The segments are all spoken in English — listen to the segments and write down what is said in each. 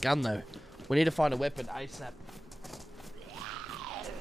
gun though. We need to find a weapon ASAP.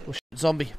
Oh shit, zombie.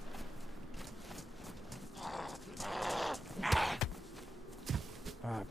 Alright.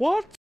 What?